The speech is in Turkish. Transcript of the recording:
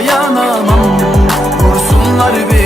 dayanamam. Vursunlar beni.